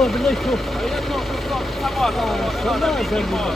О, блядь, що? А я думав, що сама сама вона забула. піднімала.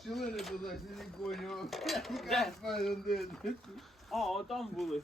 Щілини туди, не поняв. Де? А, отам були.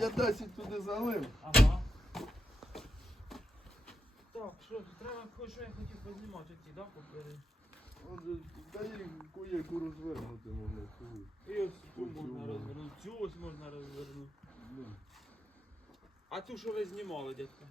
Я досі туди залив. Ага. Так, що, треба, що я хотів познімати ці, да? Он, Та їх розвернути можна. коли. І ось ту можна розвернути, цю ось можна розвернути. Ну, А ту, що ви знімали, дядька?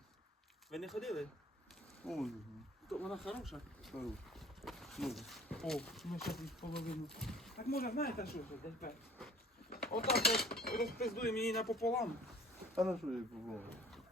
Ви не ходили? О, То вона хороша. хорош. Ну, О, ми зараз їх половину. Так може, знаєте що це, дядька? Отак от розпиздуємо її напополам. а на що я побував?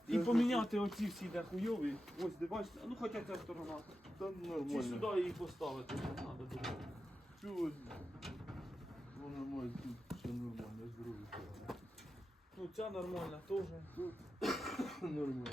І поміняти оці всі де хуйові. Ось, де бачите, ну хоча ця сторона. Та Чи нормально. сюди її поставити, не треба буде. Цю ось. Вона має тут все нормально, з другої сторони. Ну ця нормальна теж. Тут нормально.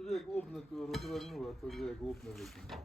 Ну, Тоді як лопне, то розверну, а тоді як лопне викину.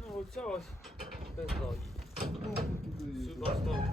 Ну оця ось пизда. Ну, туди її. Сюди ставлю.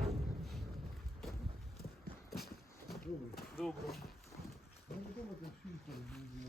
Добре.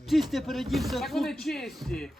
Чисте передівся. Так вони чисті.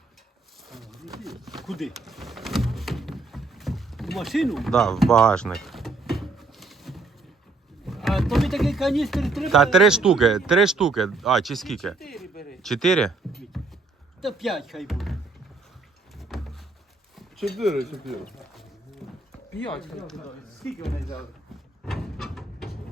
Куди? В машину? Да, в багажник. А тобі такий каністр треба? Та три штуки, три штуки. А, чи скільки? Чотири бери. Чотири? Та п'ять хай буде. Чотири, чотири. П'ять хай. Скільки вони взяли?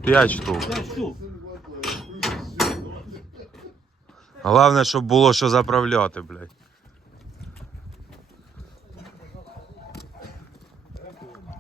П'ять штук. П'ять штук. Головне, щоб було що заправляти, блядь.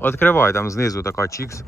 Відкривай, там знизу така чікс. Під значком. О, Отут, блядь, я твою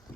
мать. Ми п'ять штук влізли, давай. Кидай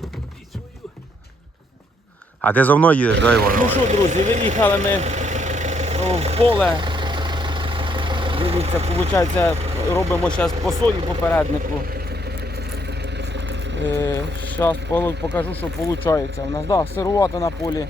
туди свою. А ти за мною їдеш, дай Ну що, друзі, виїхали ми в поле. Дивіться, виходить, робимо зараз по сої попереднику. Зараз покажу, що виходить. У нас да, сирувато на полі.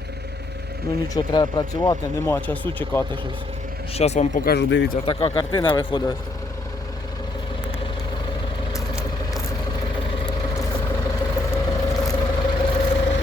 Ну нічого, треба працювати, немає часу чекати щось. Зараз вам покажу, дивіться, така картина виходить.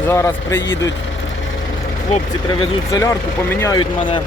Зараз приїдуть хлопці привезуть солярку, поміняють мене.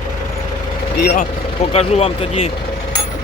І я покажу вам тоді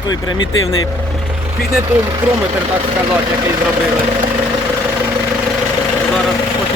той примітивний піднетометр, так сказати, який зробили.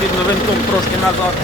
Потрібно винтом трошки назад.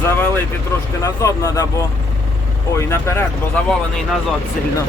Завалити трошки назад треба, бо... Ой, наперед, бо завалений назад сильно.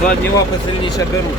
Задні лапи сильніше беруть.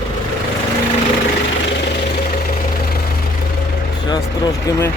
Зараз трошки ми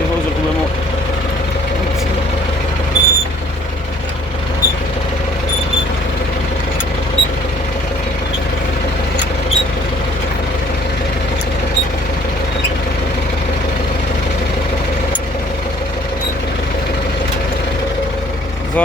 його зробимо.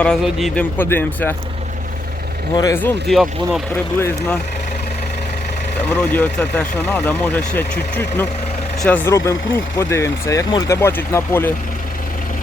Зараз одійдемо, подивимося горизонт, як воно приблизно. Та вроді оце те, що треба, може ще чуть-чуть. Ну, зараз зробимо круг, подивимося. Як можете бачити на полі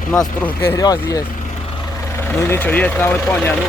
у нас трошки грязь є. Ну нічого, є налипання, ну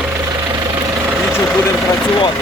нічого будемо працювати.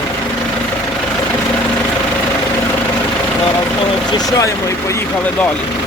Зараз ми обчищаємо і поїхали далі.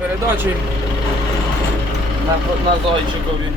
передачі на, на зайчикові.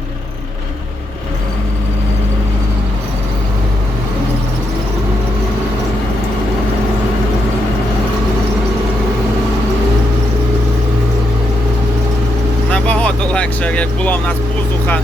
Набагато легше, як була в нас посуха,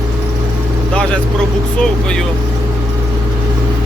навіть з пробуксовкою,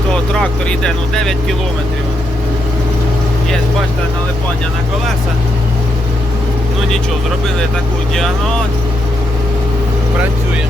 то трактор йде ну, 9 кілометрів. Є, бачите, налипання на колеса. Ну нічого, зробили таку діагноз, Працює.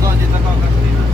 Ззаді така картина.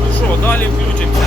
Ну що, далі включимося.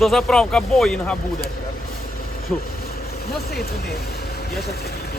Дозаправка Боїнга буде. Носи туди. Я зараз підійду.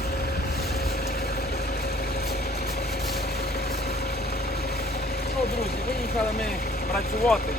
Що, друзі, виїхали ми працювати.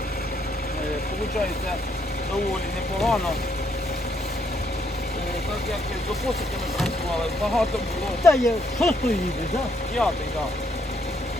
Е, Получається доволі непогано. Е, Так як до посики ми працювали, багато було. Та є, шосту їде, так? П'ятий, так.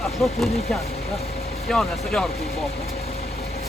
А шосту не тягне, так? Тяне солярку в боку.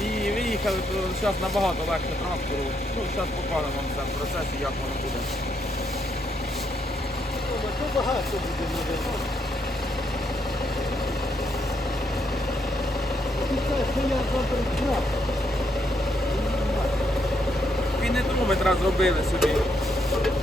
І виїхали, то зараз набагато легше транспорту. Ну, зараз покажемо вам все в процесі, як воно буде. То багато буде. Пінетрометра зробили собі.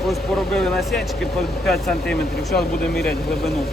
Ось поробили насічки по 5 см. Зараз будемо міряти глибину.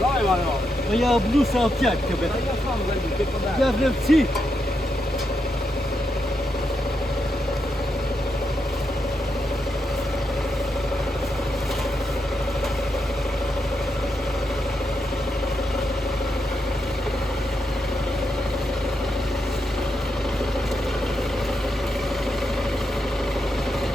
Давай, Іван Іванович. Я облюся опять тебе. Я вже всі.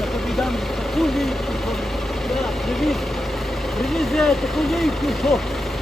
Я тобі дам таку лійку, що я привіз. Привіз я таку лійку, що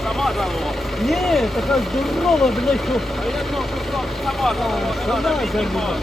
Сама залила. Ні, така здорова, блядь, що А я думав, що сама залила. Не треба піднімати.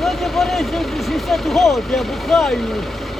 Сьогодні Борисович 60 років, я бухаю.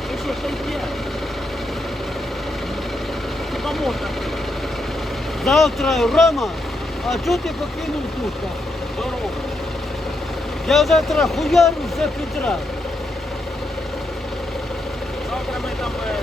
Ти що, ще є? Хіба можна? Завтра Рома, а чого ти покинув тут? Дорогу. Я завтра хуяру все підряд. Ми там е,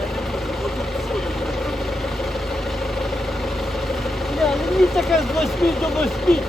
ну, мені таке з 8 до 8.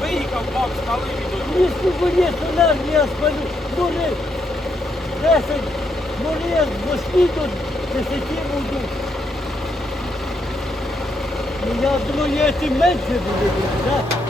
Виїхав, бак, стали і додому. Мені скільки є соляр, я спалю. Може 10, може я з 8 до 10 буду. Ну я думаю, я тим менше буду,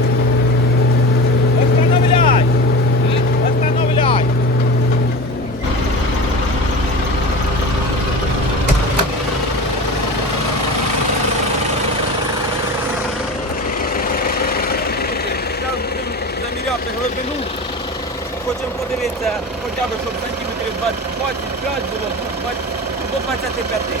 25.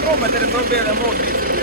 Кілометр зробили мокрі собі.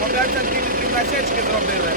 По 5 сантиметрів насечки зробили.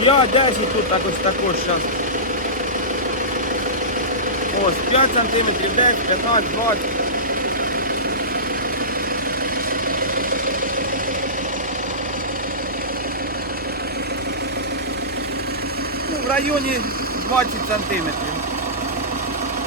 5-10 тут також також зараз. Ось 5 сантиметрів, 10, 15, 20. Ну, в районі 20 сантиметрів.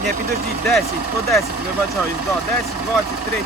Ні, підождіть, 10, по 10, вибачаюсь, да, 10, 20, 30,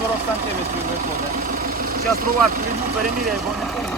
40 сантиметрів виходить. Зараз рулат прийму, переміряю, бо не помню.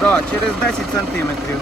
Да, через 10 сантиметрів.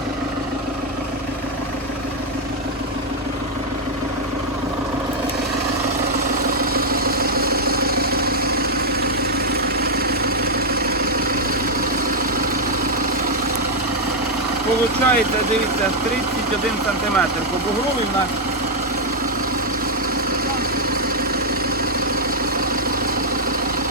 Получається, дивіться, 31 сантиметр по бугровій в нас.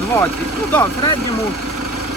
Двадцять. Ну так, в середньому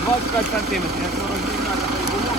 25 сантиметрів. Якщо розрівняти той було.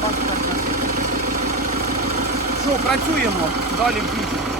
25 сантиметрів. Що, працюємо, далі включимо.